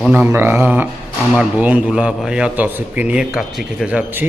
এখন আমরা আমার বোন দুলা ভাই আর তসিফকে নিয়ে কাচ্চি খেতে যাচ্ছি।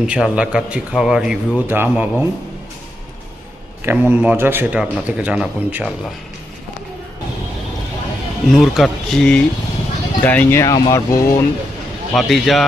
ইনশাআল্লাহ কাচ্চি খাওয়ার রিভিউ দাম এবং কেমন মজা সেটা আপনাদেরকে জানাব ইনশাআল্লাহ। নূর কাচ্চি ডাইংয়ে আমার বোন ভাতিজা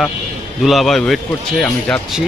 দুলাভাই ওয়েট করছে, আমি যাচ্ছি।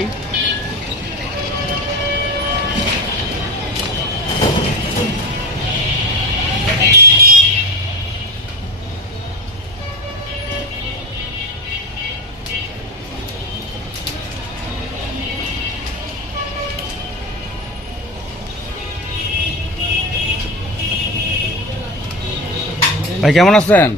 ভাই কেমন আছেন?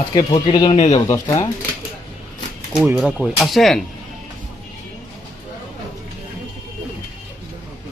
আজকে ফকিরের জন্য নিয়ে যাব দশটা হ্যাঁ? কই ওরা কই? আসেন।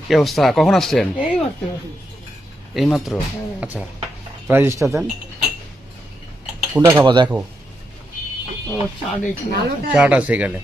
কি অবস্থা? কখন আসছেন? এই মাত্র। আচ্ছা প্রাইজটা দেন। কোনটা খাবা দেখো। ও চা দেখি চাট আছে এখানে।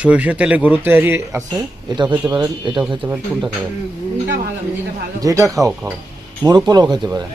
সরিষার তেলে গরুর তৈরি আছে? এটাও খেতে পারেন এটাও খেতে পারেন কোনটা খাবেন? যেটা যেটা খাও খাও। মোরগ পোলাও খেতে পারেন।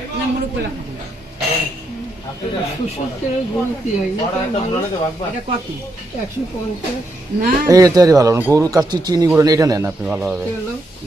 এই তৈরি ভালো গরুর কাছে চিনি গুঁড়ো এটা নেন আপনি ভালো হবে।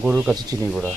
গরুর কাছে চিনি গুঁড়া।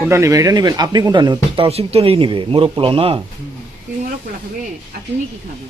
কোনটা নেবেন? এটা নেবেন? আপনি কোনটা নেবেন? তাও শিব তো এই নিবে মোরগ পোলাও না? খাবে? খাবে?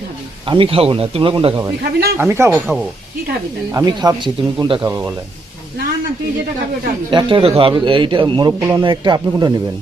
খাবে? আমি খাব না তোমরা কোনটা খাবেন খাবি আমি খাব খাব। খাবি আমি খাচ্ছি তুমি কোনটা খাবে বলে? না না তুই যেটা খাবি ওটা একটা আমি- এইটা মোরগ পোলাও না একটা আপনি কোনটা নেবেন?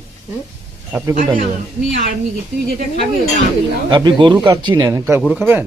আপনি কোনটা নেবেন? আমি আর আমি কি তুই যেটা খাবি ওটা আমি আপনি গরু কাচ্ছি নেন। গরু খাবেন?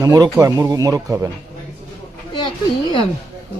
না মোরগ খাবেন মুরগ খাবেন।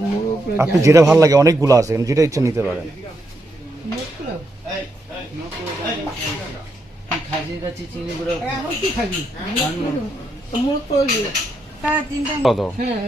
মোরগ আপনি যেটা ভালো লাগে অনেকগুলো আছে যেটা ইচ্ছা নিতে পারেন। এখন কি খাবি? মোরগ হ্যাঁ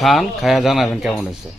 খান খায়া জানাবেন কেমন হয়েছে?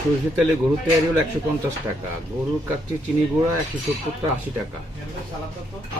সরষের তেলে গরুর তৈরি হলো একশো পঞ্চাশ টাকা গরুর কাচ্চি চিনি গুঁড়া একশো সত্তরটা আশি টাকা।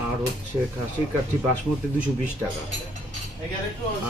আর হচ্ছে খাসির কাচ্চি বাসমতি দুশো বিশ টাকা।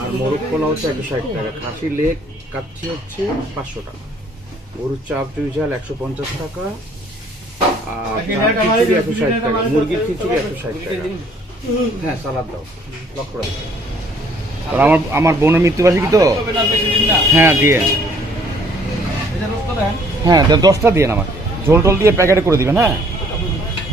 আর মোরগ পোলা হচ্ছে একশো ষাট টাকা। খাসি লেগ কাচ্চি হচ্ছে পাঁচশো টাকা। গরুর চাপ চুই ঝাল একশো পঞ্চাশ টাকা আর খিচুড়ি একশো ষাট টাকা মুরগির খিচুড়ি একশো ষাট টাকা। হ্যাঁ সালাদ দাও লক করে। আর আমার আমার বোনের মৃত্যুবার্ষিকী তো? হ্যাঁ দিয়ে। হ্যাঁ দশটা দিয়ে আমার। ঝোল টোল দিয়ে প্যাকেটে করে দিবেন হ্যাঁ?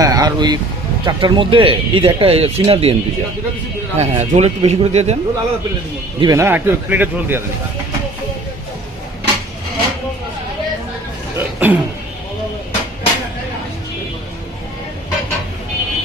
হ্যাঁ আর ওই চারটার মধ্যে ঈদ একটা সিনার দিয়ে দিচ্ছে হ্যাঁ হ্যাঁ ঝোল একটু বেশি করে দিয়ে দেন। দিবেন হ্যাঁ একটু প্লেটে ঝোল দিয়ে দেন।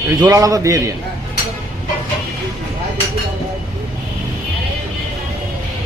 এই ঝোল আলাদা দিয়ে দিন।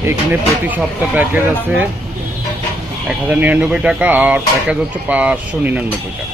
এখানে প্রতি সপ্তাহ প্যাকেজ আছে এক হাজার নিরানব্বই টাকা আর প্যাকেজ হচ্ছে পাঁচশো নিরানব্বই টাকা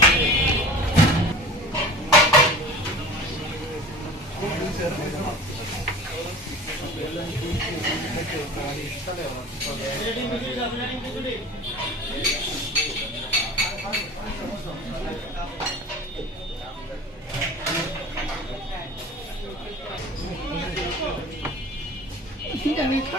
ঠিক আছে খা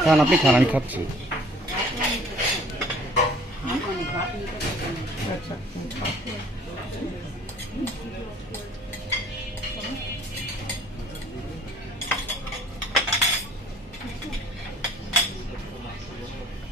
খান আপনি খান আমি খাচ্ছি। আচ্ছা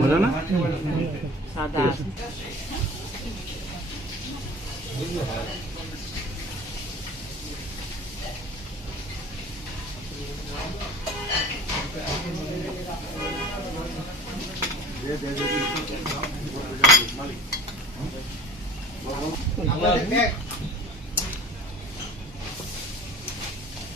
মজা না সাদা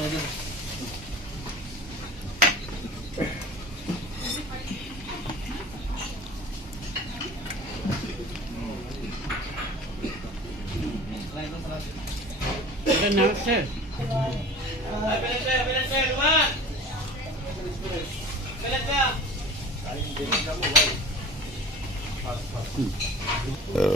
এটা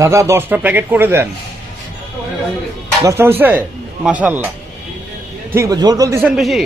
দাদা দশটা প্যাকেট করে দেন। দশটা হয়েছে মাশাল্লাহ ঠিক ঝোল টোল দিচ্ছেন বেশি?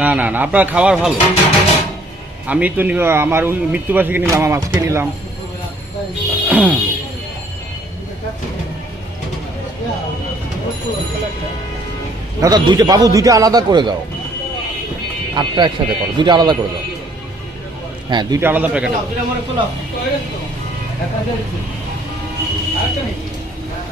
না না না আপনার খাবার ভালো। আমি তো আমার ওই মৃত্যুবার্ষিকী নিলাম আমার আজকে নিলাম। দাদা দুইটা বাবু দুইটা আলাদা করে দাও। আটটা একসাথে করো দুইটা আলাদা করে দাও। হ্যাঁ দুইটা আলাদা প্যাকেট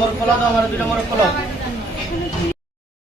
মোড় খোলা দাও আমার মোড় খোলা।